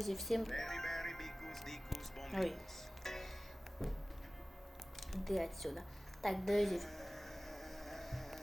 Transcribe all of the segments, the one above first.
Друзі, всім. Ой. Іди отсюда. Так, друзі.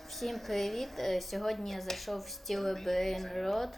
Всім привіт. Е, Сьогодні я зайшов в Steel Brain Road.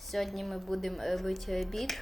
Сьогодні ми будемо робити обід,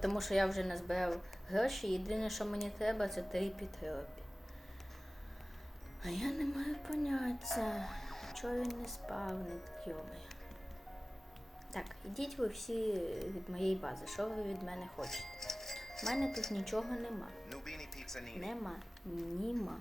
тому що я вже назбирав гроші. Єдине, що мені треба, це три підробі. А я не маю поняття, чого він не спавнить, йомаю. Так, ідіть ви всі від моєї бази. Що ви від мене хочете? У мене тут нічого нема. Нема. Німа.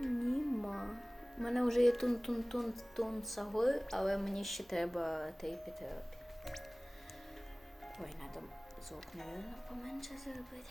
Німа. У мене вже є тун-тун-тун-тун сагой, але мені ще треба три підробі. Ой, треба звук, напевно, поменше зробити.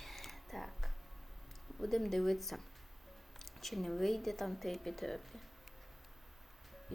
Так. Будемо дивитися, чи не вийде там три підробі.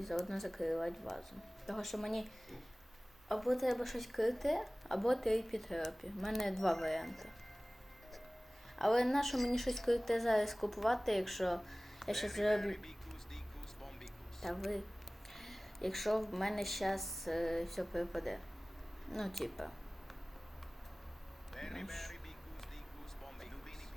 І заодно закривати базу. Того, що мені або треба щось крити, або три підробі. У мене два варіанти. Але нащо мені щось круте зараз купувати, якщо я ще зроблю. Та ви. Якщо в мене зараз е, все перепаде. Ну, типа. Nubini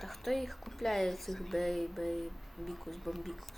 Та хто їх купляє цих бей, бей, бікус, бомбікус?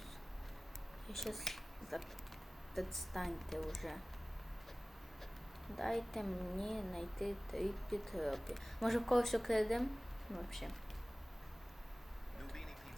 Я щас. Відстаньте вже. Дайте мені знайти три підробки. Може в когось окредем? Вообще.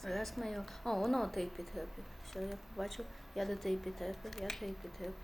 Раз його. О, воно три підробки. Все, я побачив. Я до три підробки, я три підробки.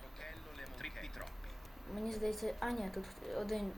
Мені здається, а ні, тут один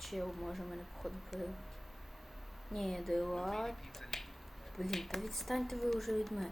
чел може мене походу перебити. Ні, Pizzanini. Блін, та відстаньте ви вже від мене.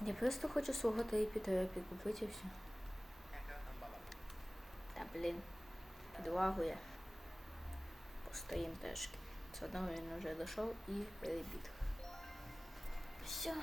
Я просто хочу свого тейпітерапі купити і все. Та блін, підлагує. Постоїм трошки. Все одно він вже дійшов і перебіг. Все.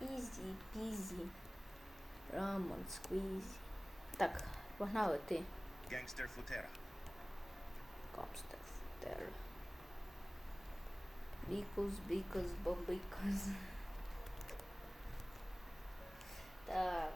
Ізі, пізі. Рамон, сквізі. Так, погнали ти. Gangster Futera. Комстер. Тер. Бікус, бікус, бобикус. Так.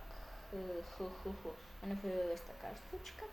Ху-ху-ху. У мене появилась така штучка.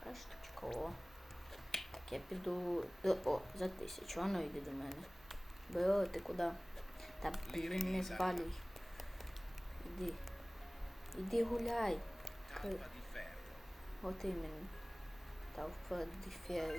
Така штучка. О. Так, я піду. до- О, за тисячу. Воно йде до мене. Бро, ти куди? Та блін, не звалюй. Іди. Іди гуляй. Tappa di ferro. От іменно. Та в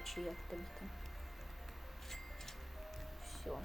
чи як тебе там. Все.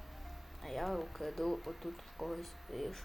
А я украду отут в когось,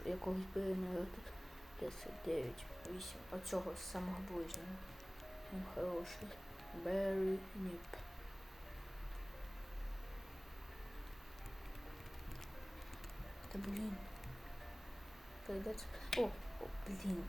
якогось берегу тут 10, 9, 8. Оцього з самого ближнього. Він хороший. Берry Ніп. Та блін. Прийдеться. О, о, блін.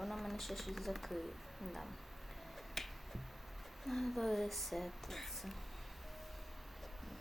Вона мене ще щось закриє. Да. Надо ресетиться.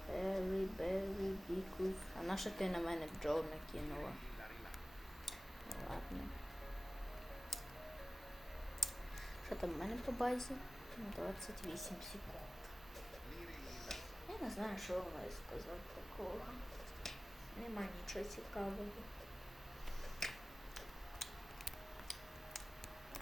Берry, берry, бікус. А на що ти на мене бджол накинула? Там в мене по базі? 28 секунд. Я не знаю, що вам сказати такого. Нема нічого цікавого.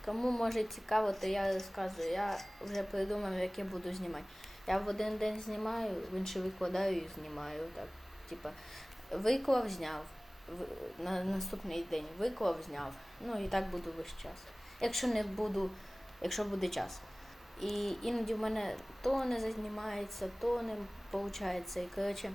Кому може цікаво, то я розказую. Я вже придумав, як я буду знімати. Я в один день знімаю, в інший викладаю і знімаю. Так. Типа, виклав, зняв. На наступний день виклав, зняв. Ну і так буду весь час. Якщо не буду, якщо буде час. І іноді в мене то не зазнімається, то не виходить. І коротше,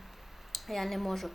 я не можу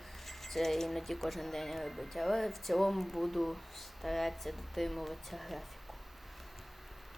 це іноді кожен день робити. Але в цілому буду старатися дотримуватися графіку.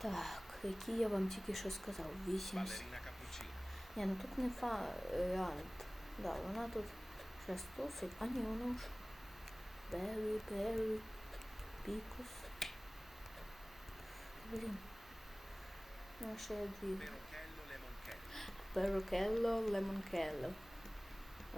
Так, які я вам тільки що сказав? 8. Ballerina. Ні, ну тут не варіант. Да, вона тут щас тусить. А ні, вона вже. Берry, берry, пікус. Блін. Ну, ще дві. Perochello, lemoncello. Перукелло, лемонкелло.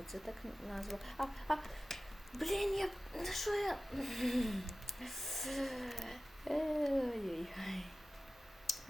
Оце так назва. А, а, блін, я. На що я? Ой-ой-ой.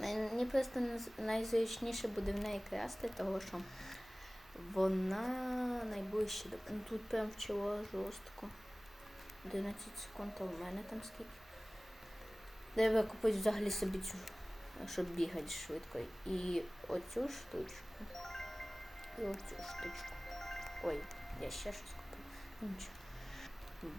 Мені просто найзручніше буде в неї красти, того що вона найближче до. Ну тут прям вчила жорстко. 11 секунд, а в мене там скільки. Треба купити взагалі собі цю, щоб бігати швидко. І оцю штучку. І оцю штучку. Ой, я ще щось купив. Нічого.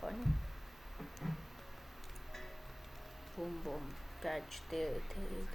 Понял? Бум-бум. 5, 4, 3, 2, 1.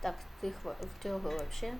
Так, тих в цього вообще.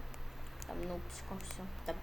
Там нубсько все. Так.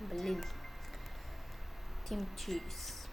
Блін. Тім Чіз.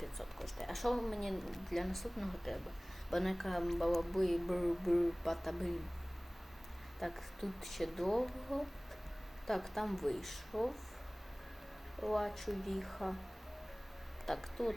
500 коштує. А що мені для наступного треба? Банека балабуї бур-бур патабрім. Так, тут ще довго. Так, там вийшов. Лачу віха. Так, тут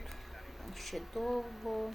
ще довго.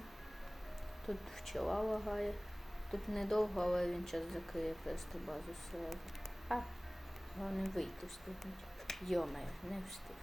Тут пчела лагає. Тут недовго, але він зараз закриє просто базу сразу. А, головне вийти встигнуть. Йоме, не встиг.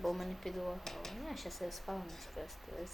Бо мене підлагало. Ну, я зараз я спавнусь просто і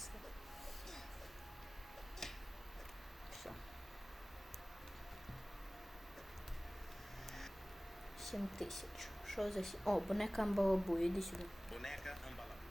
8 тисяч. Що за сім? О, бонека амбалабу, іди сюди. Бонека амбалабу.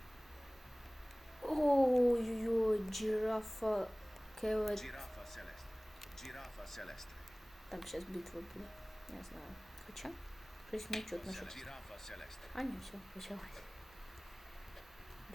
Ой-ой-ой, джирафа келет. Джирафа селест. Джирафа селест. Там зараз битва буде. Не знаю. Хоча? Щось не чутно. Джирафа селест. А, ні, все, почалось.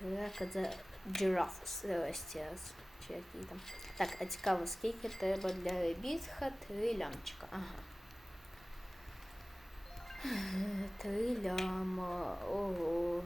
Далека за джирафа селестіас. Чи які там. Так, а цікаво, скільки треба для ребітха? Три лямчика. Ага. Е, Три ляма. Ого.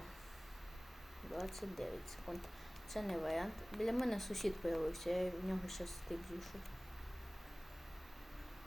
29 секунд. Це не варіант. Біля мене сусід появився, я в нього зараз стип зійшов.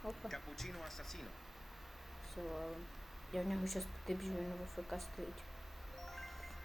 Опа. Cappuccino assassino. Все, я в нього зараз тип він в ФК стоїть.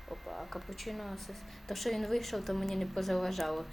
Опа, а капучино асас. То, що він вийшов, то мені не позаважало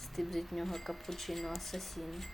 стибзить в нього капучино асасін.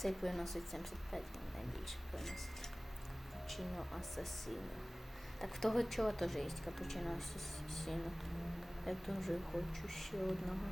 Цей приносить 75, він найбільше приносить. Капучино асасіно. Так, в того чого теж є капучино асасіно. Я теж хочу ще одного.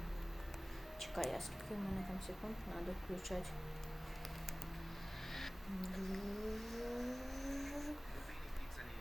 Чекай, а скільки в мене там секунд? Надо включати.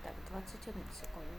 Так, 21 секунду.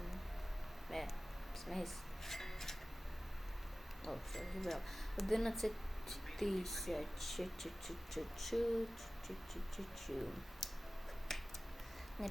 Е, смесь. О, все, зібрав. 11 тисяч. Не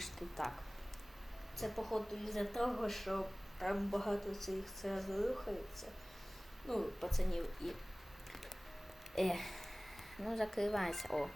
ж ти так. Це походу із-за того, що там багато цих це рухається. Ну, пацанів і. Е, Ну, закривайся. о.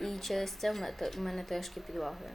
І через це в мене трошки підлагує.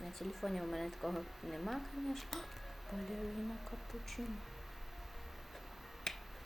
На телефоні у мене такого нема, звісно. Балерина капучино.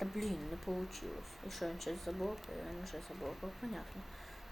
Та блін, не вийшло. І що він щось заблокує? Він вже заблокував, понятно.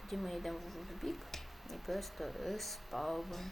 Тоді ми йдемо в, бік і просто респавним.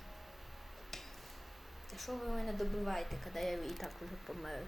Та що ви мене добиваєте, коли я і так уже помер?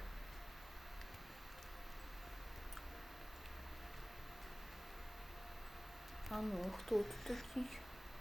А ну, хто тут такий?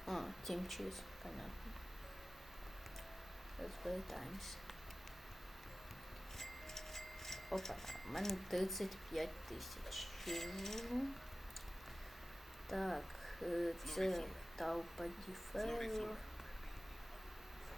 А, Тім Чиз, понятно. Розвертаємося. Опа, у мене 35 тисяч. Так, е, це Таупа Діферо.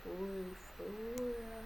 Фуй, фуя.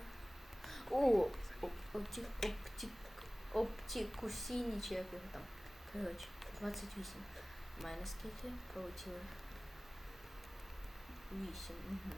О, оп- оптик, оптик, оптикусіні чи як його там. Коротше, 28. У мене скільки полетіло? 8, угу.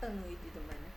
Та ну йди до мене.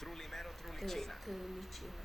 Trullimero Ти, Trullicina.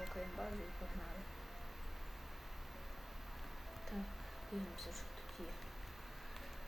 Локаємо базу і погнали. Так, дивимося, що тут є.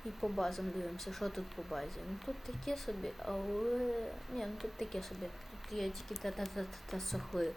І по базам дивимося, що тут по базі. Ну тут таке собі, але. Ні, ну тут таке собі. Тут є тільки та-та-та-та сохли.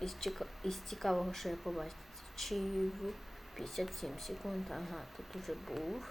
Із, чека- із цікавого, що я побачив. Чив 57 секунд. Ага, тут уже був.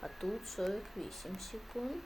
А тут 48 секунд.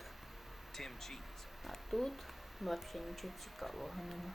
А тут вообще нічого цікавого нема.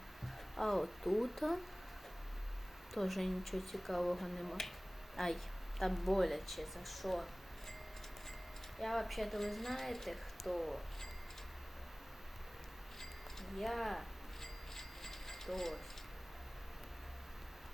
А отут теж нічого цікавого нема. Ай, та боляче за що? Я вообще-то ви знаєте хто? Я хтось.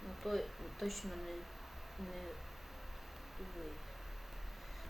Ну то точно не, не ви.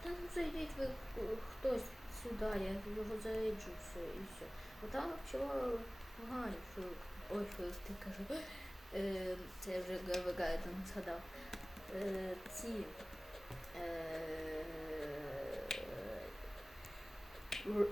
Та ну зайдіть ви хтось сюди, я його заряджу все і все. Бо там вчора Ганя фрукт. Ой, щось ти кажу. Е, це я вже ГВГ там згадав. Е, ці е,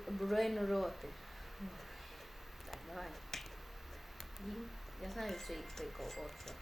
Брейн роти. Ну, так, давай. Я знаю, що їх тикав оце.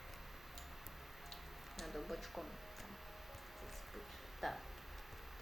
Надо бочком там. Так.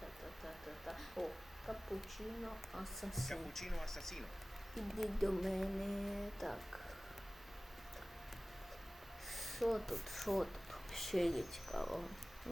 Та-та-та-та-та. О, капучино асасино. Капучино асасино. Іди до мене. Так. Що тут? Що тут? Ще є цікаво.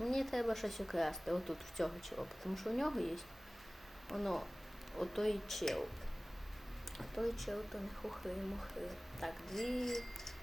Мені треба щось украсти. Отут в цього чела, тому що у нього є. Воно отой чел. А той чел то не хухри-мухри. Так, дві.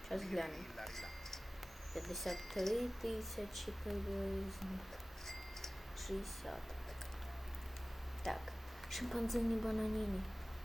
Зараз глянемо. 53 тисячі приблизно. 60. Так. Шимпанзині бананіні.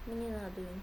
Мені надо він.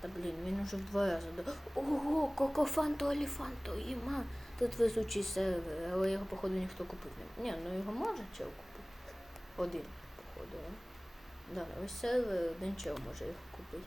Та блін, він уже в два рази. до- Ого, кокофанто, оліфанто, іма. Тут везучий сервер, але його, походу, ніхто купити не Ні, ну його може чел купити. Один, походу. Да, ось сервер, один чел може його купити.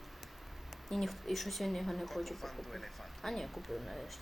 І, ніхто, і щось він його не хоче покупити. А ні, купив нарешті.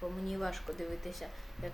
Бо мені важко дивитися, як.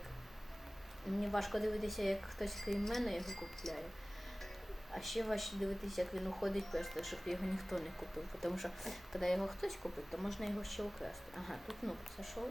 Мені важко дивитися, як хтось крім мене його купляє. А ще важче дивитися, як він уходить просто, щоб його ніхто не купив. Тому що коли його хтось купить, то можна його ще украсти. Ага, тут нуб зайшов.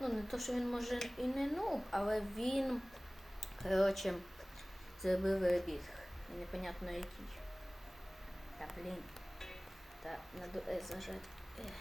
Ну, не то, що він може і не нуб, але він, коротше, зробив ребіг. І непонятно який. Та блін. Та надо Е зажати. Ех.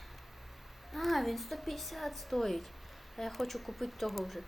А, він 150 стоїть. А я хочу купити того вже.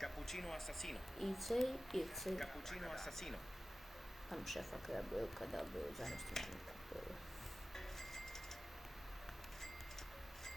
Cappuccino assassino. І цей, і цей. Cappuccino assassino. Там шефа крабив, коли був зараз не.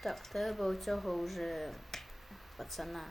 Так, треба у цього вже пацана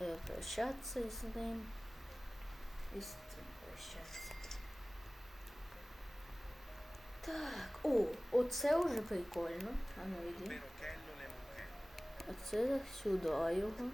е, прощатися з ним. І з цим прощатися. Так, о, оце вже прикольно. А ну йди. Оце сюди його.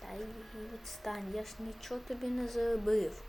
Та й відстань, я ж нічого тобі не зробив.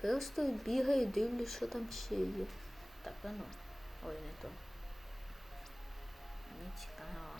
Просто бігаю, дивлюсь, що там ще є. Так, а ну. Ой, не то. Не цікаво.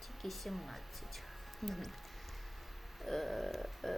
Тільки 17. Мгм. Е, е,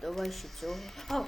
Давай ще цього. А!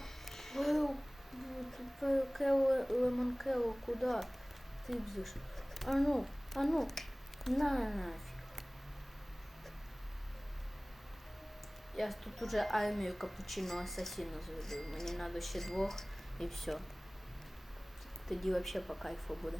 Кело, Лемон Кело, куди? Ти бзиш. А ну, а ну, на нафіг. Я тут уже армію капучино асасіно зробив. Мені треба ще двох і все. Тоді взагалі по кайфу буде.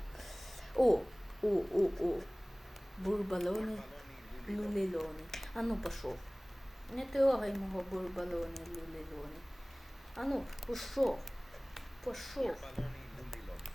О, о, о, о. Бурбалони, Balloni А ну пішов. Не трогай мого бурбалони, лулілони. А ну, lulli lolli.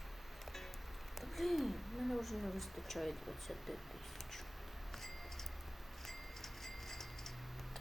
Та блін, мене вже не вистачає 20 тисяч.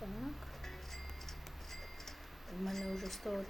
Так. У мене вже 101.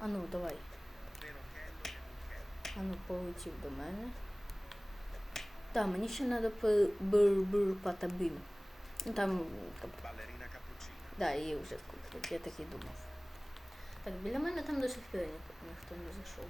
А ну, давай. А ну, полетів до мене. Так, мені ще треба бр патабім. Ну там. Да, її вже купив, я так і думав. Так, біля мене там до сих пір ні- ніхто не зайшов.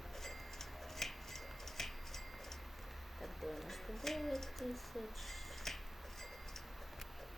Так, 99 тисяч.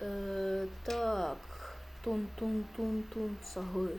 Е, так. Тун-тун-тун-тун саги.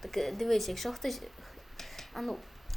Так, дивись, якщо хтось. А ну,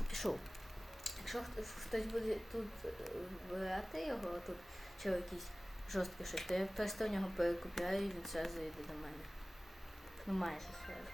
пішов. Якщо хтось, хтось буде тут е, брати його, тут чи якийсь жорсткий щось, то я просто в нього перекупляю і він зразу йде до мене. Ну майже зразу.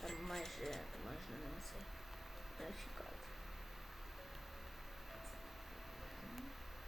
Там майже можна на це чекати.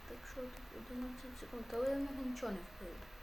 Так що тут 11 секунд, але я нього нічого не впливу.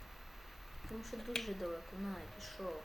Тому що дуже далеко, на, пішов.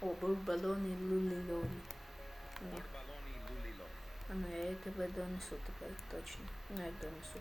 О, був балон і лулі-лолі. Ні. А ну я тебе донесу тепер точно. Ну як донесу.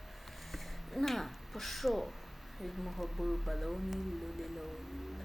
На, пішов від мого бурбалоні лулілоні.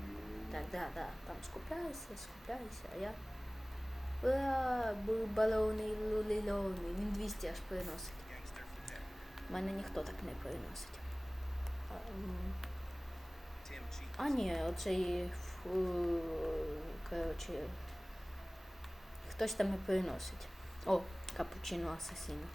Так, да, да, там скупляйся, скупляйся, а я. Ура, бурбалоні лулілоні. Він 200 аж приносить. У мене ніхто так не приносить. А, ні, оцей коротше. Хтось там і приносить. О, капучино асасіно.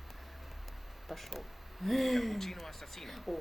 пішов. Cappuccino assassino. О.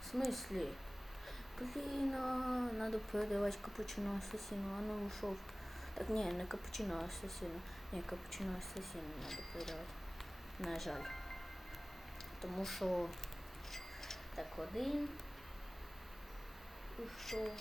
В смысле? Блин, а, надо продавать капучино ассасину, оно ушел. Так, не, не капучино ассасину. Не, капучино ассасину надо продавать. На жаль. Тому що так один пішов,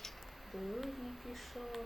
другий пішов,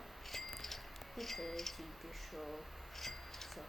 і третій пішов. Все.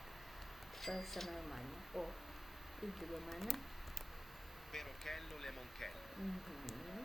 Тепер все нормально. О, іди до мене. Lemonchello. Угу.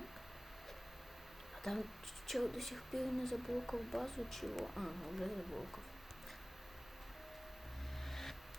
А там чел до сих пір не заблокав базу чого? А, вже заблокав.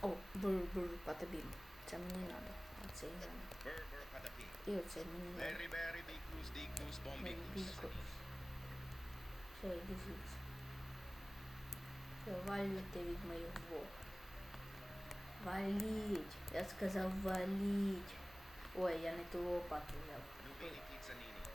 О, бур-бур патабім. Це мені треба оцей гран. І оцей мені не Бікус. Все, йди звідси. Валіте від моїх двох. Валіть! Я сказав валіть. Ой, я не ту лопату взяв.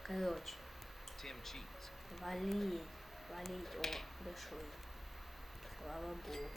Короче. Валіть. Валіть. О, дошли. Слава Богу.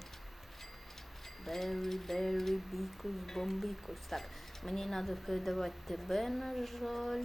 Berry, berry, бікус, бомбікус. Так мені треба передавати тебе, на жаль.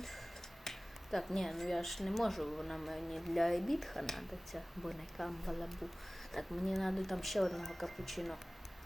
Так, ні, ну я ж не можу, вона мені для ебітха треба ця бонекам балабу. Так, мені треба там ще одного капучино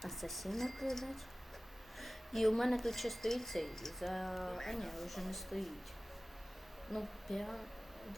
асасіна передати. І у мене тут ще стоїть цей за. А ні, вже не стоїть. Ну, 5,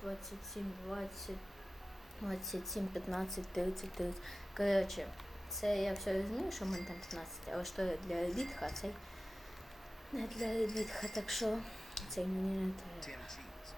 27, 20, 27, 15, 30, 30. Коротше, це я все розумію, що в мене там 15, але що для ебітха, цей не для ебітха, так що цей мені не треба. Tim cheese.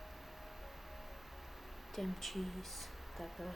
Тем чиз. Так. э,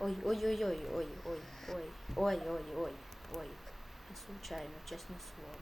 Ой, ой, ой, ой, ой, ой, ой, ой, ой, ой, ой. Я случайно, чесне слово.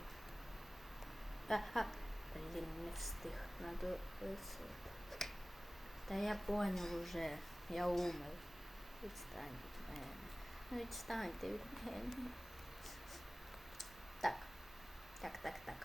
Ага. Блін, не встиг. Надо рецепт. Та я понял уже. Я умер. Відстань від мене. Ну відстаньте від мене. Так. Так, так, так.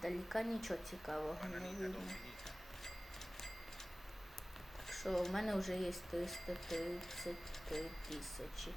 Здалека нічого цікавого не видно. dominica. що в мене вже є 333 тисячі.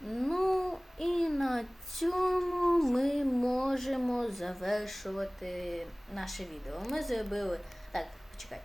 Ну і на цьому ми можемо завершувати наше відео. Ми зробили. Так, почекай.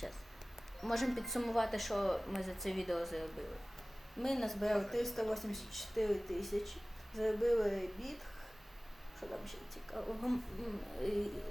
Зараз. Можемо підсумувати, що ми за це відео зробили. Ми назбирали 384 тисячі, зробили біт. Що там?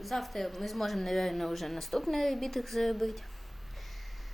Завтра ми зможемо, напевно, вже наступний ребіток зробити.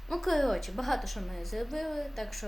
Ну, коротше, багато що ми зробили, так що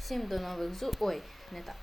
всім до нових зу... Ой, не так.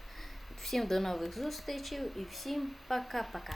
Всім до нових зустрічей і всім пока-пока.